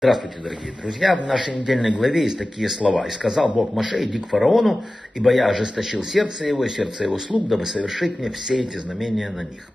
Здравствуйте, дорогие друзья. В нашей недельной главе есть такие слова. «И сказал Бог Маше, иди к фараону, ибо я ожесточил сердце его и сердце его слуг, дабы совершить мне все эти знамения на них».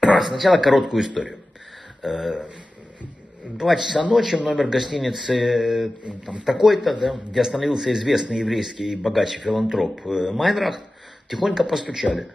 Сначала короткую историю. Э, два часа ночи в номер гостиницы там, такой-то, да, где остановился известный еврейский богач филантроп э, Майнрахт, тихонько постучали.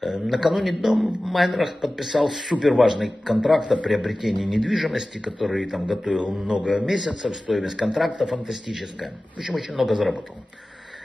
Э, накануне днем Майнрах подписал супер важный контракт о приобретении недвижимости, который там готовил много месяцев, стоимость контракта фантастическая. В общем, очень много заработал.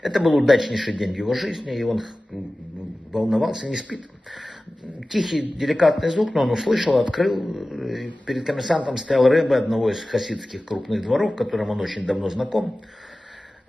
Это был удачнейший день в его жизни, и он волновался, не спит. Тихий, деликатный звук, но он услышал, открыл. Перед комиссантом стоял Рэбе одного из хасидских крупных дворов, которым он очень давно знаком.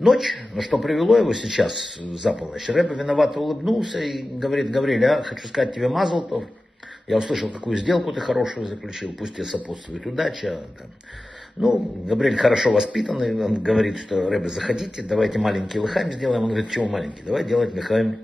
Ночь, но что привело его сейчас за полночь? Рэбе виновато улыбнулся и говорит, Гавриль, я хочу сказать тебе мазлтов. Я услышал, какую сделку ты хорошую заключил, пусть тебе сопутствует удача. Да. Ну, Габриэль хорошо воспитанный, он говорит, что Рэбе, заходите, давайте маленький лыхами сделаем. Он говорит, чего маленький, давай делать лыхами.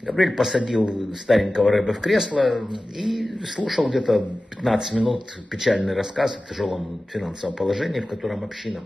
Габриэль посадил старенького Рэбе в кресло и слушал где-то 15 минут печальный рассказ о тяжелом финансовом положении, в котором община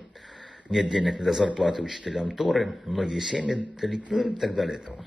нет денег для зарплаты учителям Торы, многие семьи ну и так далее. Того.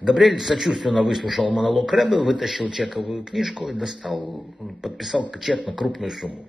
Габриэль сочувственно выслушал монолог Рэбе, вытащил чековую книжку и достал, подписал чек на крупную сумму.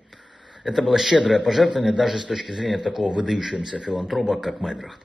Это было щедрое пожертвование даже с точки зрения такого выдающегося филантропа, как Майдрахт.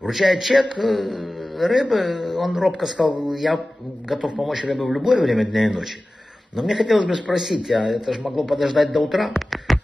Вручая чек, э, Рэбе, он робко сказал, я готов помочь Рэбе в любое время дня и ночи. Но мне хотелось бы спросить, а это же могло подождать до утра?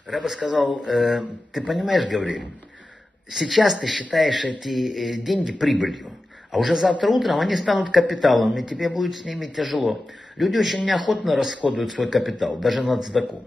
Рэба сказал, э, ты понимаешь, Гавриил, сейчас ты считаешь эти э, деньги прибылью, а уже завтра утром они станут капиталом, и тебе будет с ними тяжело. Люди очень неохотно расходуют свой капитал, даже на цдаку.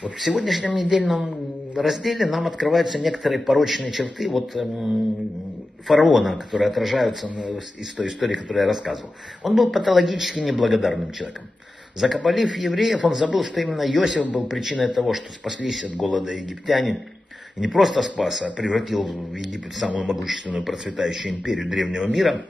Вот в сегодняшнем недельном разделе нам открываются некоторые порочные черты вот, эм, фараона, которые отражаются из той истории, которую я рассказывал. Он был патологически неблагодарным человеком. Закабалив евреев, он забыл, что именно Иосиф был причиной того, что спаслись от голода египтяне. И не просто спас, а превратил в Египет самую могущественную процветающую империю древнего мира.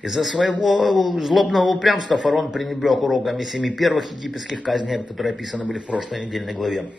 Из-за своего злобного упрямства фараон пренебрег уроками семи первых египетских казней, которые описаны были в прошлой недельной главе.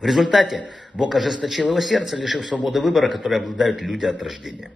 В результате Бог ожесточил его сердце, лишив свободы выбора, которой обладают люди от рождения.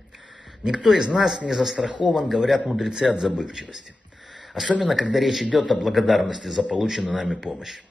Никто из нас не застрахован, говорят мудрецы, от забывчивости. Особенно, когда речь идет о благодарности за полученную нами помощь.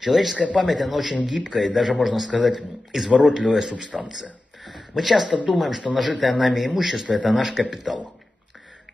Человеческая память, она очень гибкая и даже, можно сказать, изворотливая субстанция. Мы часто думаем, что нажитое нами имущество – это наш капитал.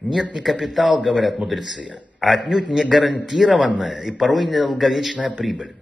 Нет, не капитал, говорят мудрецы, а отнюдь не гарантированная и порой недолговечная прибыль.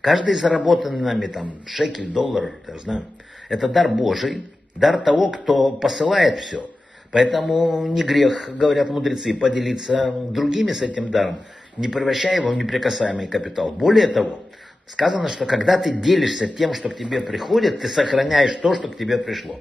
Каждый заработанный нами там шекель, доллар, я знаю, это дар Божий, дар того, кто посылает все – Поэтому не грех, говорят мудрецы, поделиться другими с этим даром, не превращая его в неприкасаемый капитал. Более того, сказано, что когда ты делишься тем, что к тебе приходит, ты сохраняешь то, что к тебе пришло.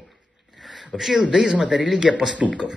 Вообще иудаизм это религия поступков.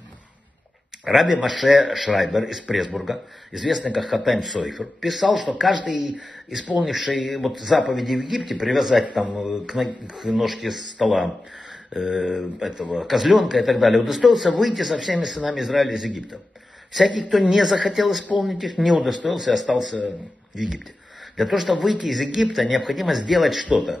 Раби Маше Шрайбер из Пресбурга, известный как Хатайм Сойфер, писал, что каждый, исполнивший вот заповеди в Египте, привязать там к ножке стола э, этого козленка и так далее, удостоился выйти со всеми сынами Израиля из Египта. Всякий, кто не захотел исполнить их, не удостоился и остался в Египте. Для того, чтобы выйти из Египта, необходимо сделать что-то.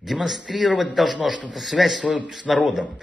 Демонстрировать должно что-то, связь свою с народом.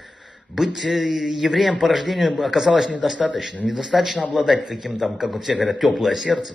Быть э, евреем по рождению оказалось недостаточно. Недостаточно обладать таким, там, как все говорят, теплое сердце.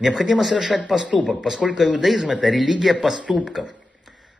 Необходимо совершать поступок, поскольку иудаизм это религия поступков –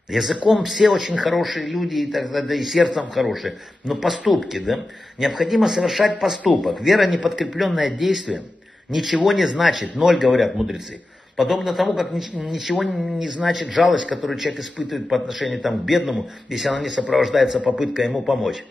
Языком все очень хорошие люди, и, так, да, и сердцем хорошие. Но поступки, да? Необходимо совершать поступок. Вера, не подкрепленная действием, ничего не значит. Ноль, говорят мудрецы. Подобно тому, как ничего не значит жалость, которую человек испытывает по отношению там, к бедному, если она не сопровождается попыткой ему помочь.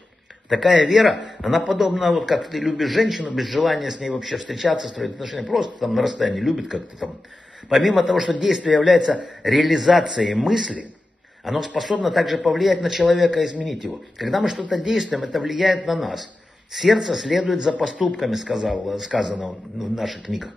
Такая вера, она подобна, вот как ты любишь женщину, без желания с ней вообще встречаться, строить отношения, просто там на расстоянии любит как-то там. Помимо того, что действие является реализацией мысли, оно способно также повлиять на человека, изменить его. Когда мы что-то действуем, это влияет на нас. Сердце следует за поступками, сказал, сказано в наших книгах.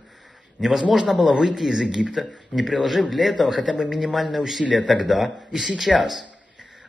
Невозможно было выйти из Египта, не приложив для этого хотя бы минимальное усилие тогда и сейчас.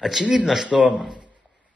Очевидно, что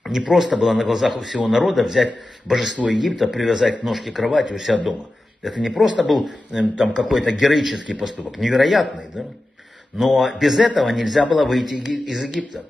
не просто было на глазах у всего народа взять божество Египта, привязать к ножке кровати у себя дома. Это не просто был эм, там какой-то героический поступок, невероятный, да? Но без этого нельзя было выйти из Египта.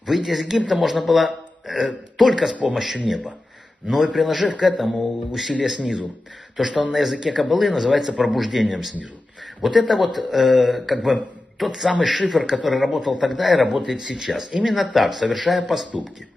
Выйти из Египта можно было э, только с помощью неба, но и приложив к этому усилия снизу. То, что на языке Кабалы называется пробуждением снизу. Вот это вот э, как бы тот самый шифр, который работал тогда и работает сейчас. Именно так, совершая поступки.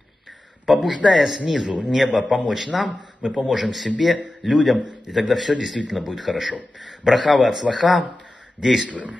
Побуждая снизу небо помочь нам, мы поможем себе, людям, и тогда все действительно будет хорошо. Брахава от слаха, действуем.